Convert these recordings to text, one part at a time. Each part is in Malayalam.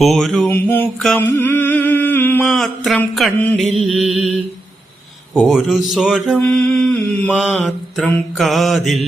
ഒരു മുഖം മാത്രം കണ്ണിൽ ഒരു സ്വരം മാത്രം കാതിൽ.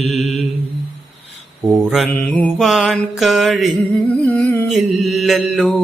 ഉറങ്ങുവാൻ കഴിഞ്ഞില്ലല്ലോ.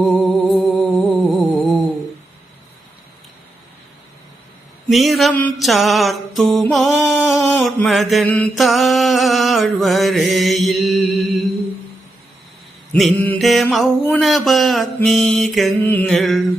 നിറം ചാർത്തുമോർമതൻ താഴ്വരയിൽ നിന്റെ മൗനപാത്മീകങ്ങൾ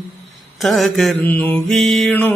തകർന്നു വീണു.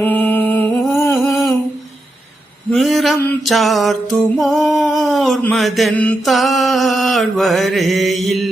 നിറം ചാർത്തുമോർമതൻ താഴ്വരയിൽ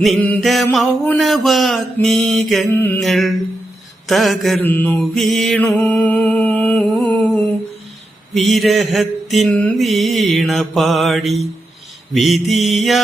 നിന്റെ മൗനവാത്മീകങ്ങൾ തകർന്നു വീണു. വിരഹത്തിൻ വീണ പാടി വിധിയാരറിഞ്ഞു.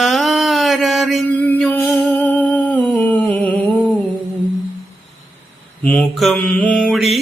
മുഖം മൂടി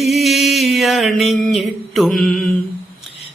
അണിഞ്ഞിട്ടും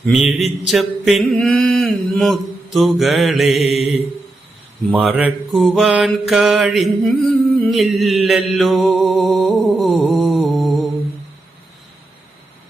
മിഴിച്ച പെൺമുത്തുകളെ മറക്കുവാൻ കഴിഞ്ഞില്ലല്ലോ.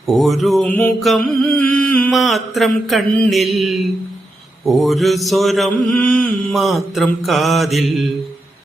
ഒരു മുഖം മാത്രം കണ്ണിൽ ഒരു സ്വരം മാത്രം കാതിൽ